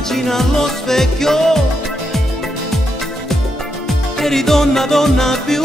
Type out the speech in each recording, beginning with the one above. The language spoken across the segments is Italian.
mattina allo specchio. Eri donna, donna più.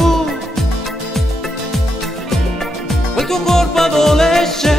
Quel tuo corpo adolescente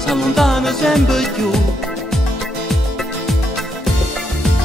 si allontana sempre più.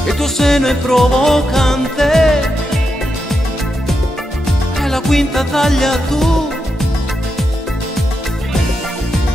E tuo seno è provocante. E la quinta taglia tu.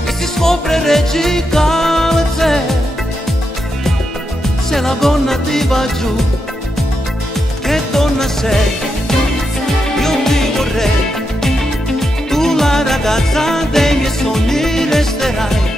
E si scopre reggi calze la gonna ti va giù. Che donna sei? Io ti vorrei. Tu la ragazza dei miei sogni resterai.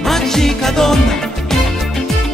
Magica donna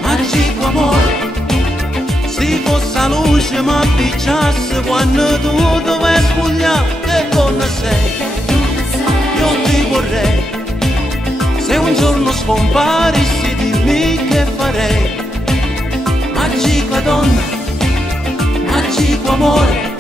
magico amore. Si fosse luce ma picciasse quando tu dove spugliare che donna sei? Io ti vorrei. Se un giorno scomparissi dimmi che farei donna magico amore.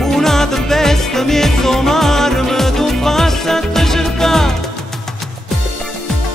Una tempesta mezzo mare ma tu passa a te cercare.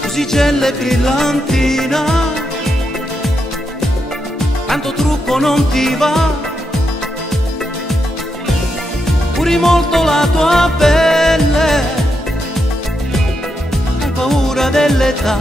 Così gelle brillantina tanto trucco non ti va. Curi molto la tua pelle hai paura dell'età.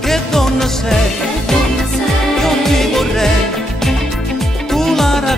Che donna sei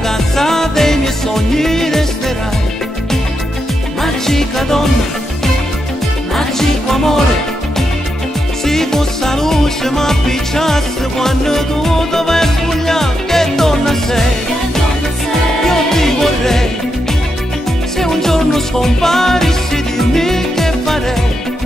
ragazza dei miei sogni resterai. Magica donna magico amore si fosse la luce ma picciasse quando tu dove spugliare che donna sei? Io ti vorrei se un giorno scomparissi dimmi che farei.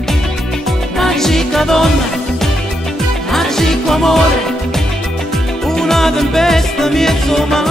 Magica donna magico amore una tempesta mezzo mare